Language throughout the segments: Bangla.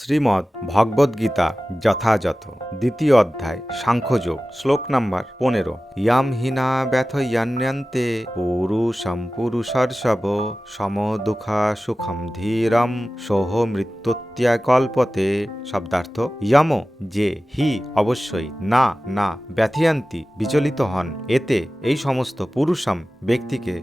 শ্রীমদ্ ভগবদ্গীতা যথাযথ, দ্বিতীয় অধ্যায়, সাংখ্যযোগ, শ্লোক নাম্বার পনেরো। ইয়াম হিনা ব্যথয়ান্যন্তে পুরুষম পুরুষর্ষব সম দুঃখা সুখম ধীরম, সোহ মৃত্যুত্যাগ কল্পতে। শব্দার্থ, ইয়ম, যে, হি, অবশ্যই, না না, ব্যথিয়ান্তি, বিচলিত হন। এতে, এই সমস্ত পুরুষম ব্যক্তিকে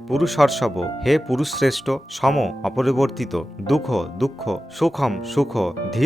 পুরুষর্ষব হে পুরুষশ্রেষ্ঠ, সম অপরিবর্তিত, দুঃখ দুঃখ, সুখম সুখ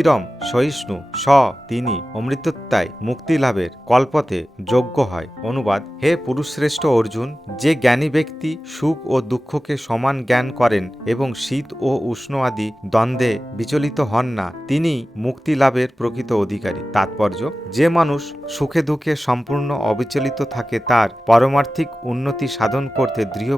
ধীরম সহিষ্ণু স তিনি অমৃতত্যায় মুক্তি লাভের কল্পতে যোগ্য হয়। অনুবাদ, হে পুরুষশ্রেষ্ঠ অর্জুন, যে জ্ঞানী ব্যক্তি সুখ ও দুঃখকে সমান জ্ঞান করেন এবং শীত ও উষ্ণ আদি দ্বন্দ্বে বিচলিত হন না তিনি মুক্তি লাভের প্রকৃত অধিকারী। তাৎপর্য, যে মানুষ সুখে দুঃখে সম্পূর্ণ অবিচলিত থাকে তার পারমার্থিক উন্নতি সাধন করতে দৃঢ়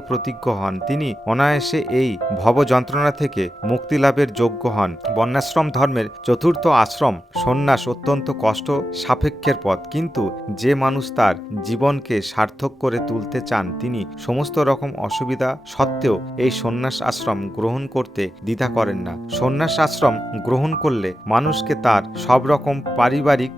প্রতিজ্ঞ হন। তিনি অনায়াসে এই ভব যন্ত্রণা থেকে মুক্তি লাভের যোগ্য হন। বন্যাশ্রম ধর্মের চতুর্থ আশ্রম সন্ন্যাস অত্যন্ত কষ্ট সাপেক্ষের পথ, কিন্তু যে মানুষ তার জীবনকে সার্থক করে তুলতে চান, তিনি সমস্ত রকম অসুবিধা সত্ত্বেও এই সন্ন্যাস আশ্রম গ্রহণ করতে দ্বিধা করেন না। সন্ন্যাস আশ্রম গ্রহণ করলে মানুষকে তার সব রকম পারিবারিক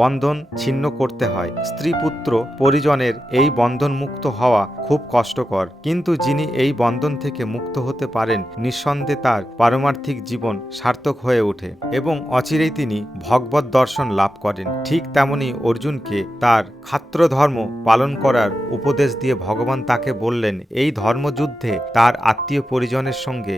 বন্ধন ছিন্ন করতে হয়। স্ত্রী পুত্র পরিজনের এই বন্ধন মুক্ত হওয়া খুব কষ্টকর, কিন্তু যিনি এই বন্ধন থেকে মুক্ত হতে পারেন, নিঃসন্দেহে তার পারমার্থিক জীবন সার্থক হয়ে ওঠে এবং অচিরেই তিনি ভগবত দর্শন লাভ করেন। ঠিক তেমনি অর্জুনকে তার খাত্র ধর্ম পালন করার উপদেশ দিয়ে ভগবান তাকে বললেন, এই ধর্মযুদ্ধে তার আত্মীয় পরিজনের সঙ্গে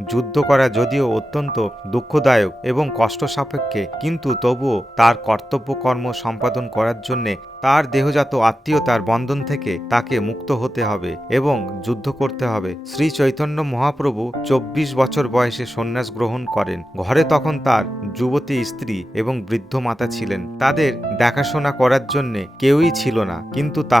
যুদ্ধ করা যদিও অত্যন্ত দুঃখদায়ক এবং কষ্ট সাপেক্ষে, কিন্তু তবুও তার কর্তব্য কর্ম সম্পাদন করার জন্যে তার দেহজাত আত্মীয়তার বন্ধন থেকে তাকে মুক্ত হতে হবে এবং যুদ্ধ করতে হবে। শ্রী চৈতন্য মহাপ্রভু চব্বিশ বছর বয়সে সন্ন্যাস গ্রহণ করেন। ঘরে তখন তার যুবতী স্ত্রী এবং বৃদ্ধ মাতা ছিলেন। তাদের দেখাশোনা করার জন্যে কেউই ছিল না, কিন্তু তা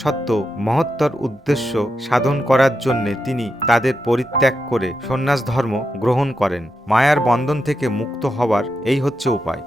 সত্ত্বেও মহত্তর উদ্দেশ্য সাধন করার জন্যে তিনি তাদের পরিত্যাগ করে সন্ন্যাস ধর্ম গ্রহণ করেন। মায়ার বন্ধন থেকে মুক্ত হওয়ার এই হচ্ছে উপায়।